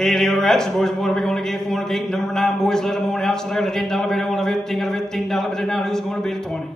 Hey, Leo Rats, boys, what are we going to get? Fornicate number nine, boys, let them on out. So they got a ten dollar bid, I want a fifteen, got a fifteen dollar bid. Now who's going to bid a twenty?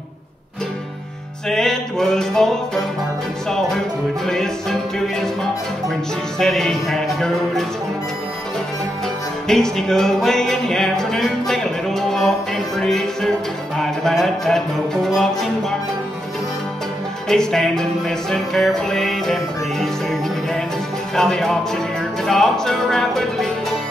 Said there was boy from Arkansas who would listen to his mom when she said he had to go to school. He'd sneak away in the afternoon, take a little walk, and pretty soon find him at that local auction barn. He'd stand and listen carefully, then pretty soon began how the auctioneer talk so rapidly.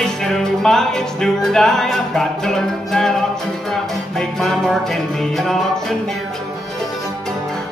He said, oh my, it's do or die, I've got to learn that auction cry, make my mark and be an auctioneer.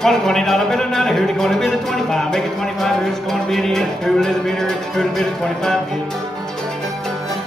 Well, a twenty dollar bidder, now who's to bid a twenty-five? Make it twenty-five, who's going to bid it? Who is the bidder? Who'll bid a twenty-five bid?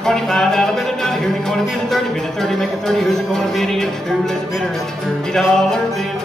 Twenty-five dollar bidder, now who's to bid a thirty? Bid a thirty, make a thirty, who's going to bid it? Who is the bidder? Thirty dollar bid.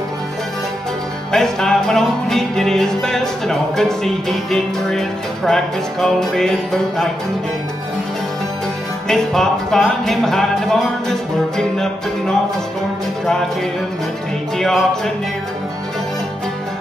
As time went on, he did his best, and all could see he didn't rest. Practice called bids both night and day. His pop would find him behind the barn, just working up in an awful storm to try to imitate the auctioneer.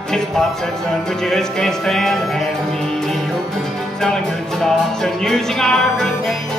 His pop said, son, we just can't stand to have mediocre selling goods at auction using our good name.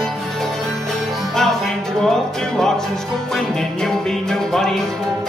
I'll send you off to auction school, and then you'll be nobody's fool.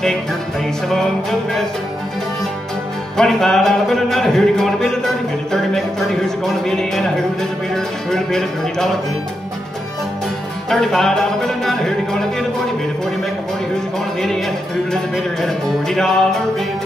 Take your place among the best. Twenty-five dollar bidder, now who's it going to bid a thirty? Bid a thirty, make a thirty. Who's it going to bid in? A who is a bidder? Who'll bid a thirty dollar bid? Thirty-five dollar bidder, now who's it going to bid a forty? Bid a forty, make a forty. Who's it going to bid in? Who is a at a forty dollar bid?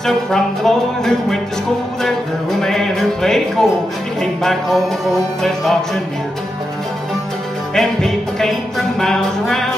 So from the boy who went to school, there grew a man who played it cool. He came back home a full-fledged auctioneer. And people came from miles around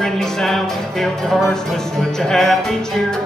friendly sound. Filled the horse with such a happy cheer.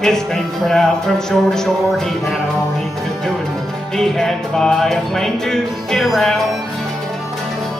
His fame spread from shore to shore. He had all he could do and. He had to buy a plane to get around.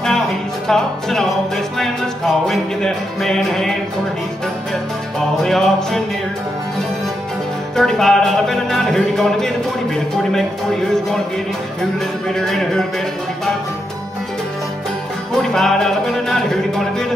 Now he's tops in all this land. Let's call and give that man a hand, for he's the best of all the auctioneers. Thirty-five dollar bidder, now who's he going to bid a forty? Bid a forty, make forty. Who's to bid it? Who is the bidder and who'll bid forty-five? Forty-five dollar bid a fifty? Bid a fifty, make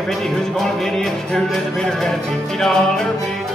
a fifty. Who's going to bid it? Who is a bidder at a fifty dollar bid?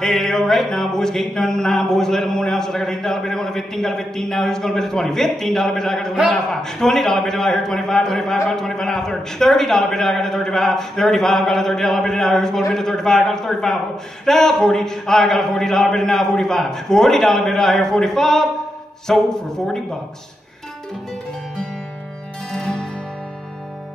Hey, all right now, boys, gate number nine, boys, let them on out. So I got a $10 bid, I want a 15, got a 15 now. Who's going to bid a 20? $15 bid, I got a 20 now, 5. $20 bid, I hear 25, 25, got 25 now, 30. $30 bid, I got a 35. 35, got a $30 bid now. Who's to bid a 35? Got a 35. Now 40, I got a $40 bid now, 45. $40 bid, I hear 45. Sold for 40 bucks.